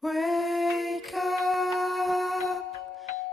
Wake up,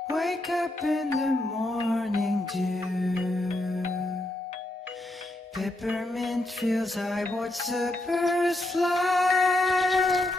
wake up in the morning dew. Peppermint feels I watch the birds fly.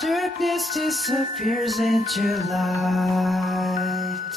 Darkness disappears into light.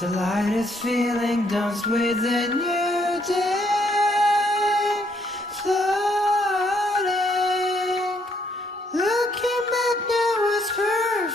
The light is feeling dawns with a new day.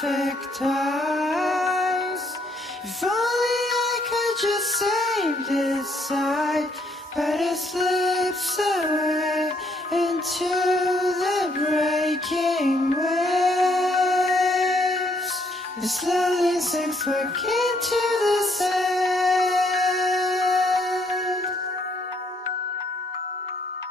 Perfect eyes. If only I could just save this sight, but it slips away into the breaking waves. It slowly sinks back into the sand.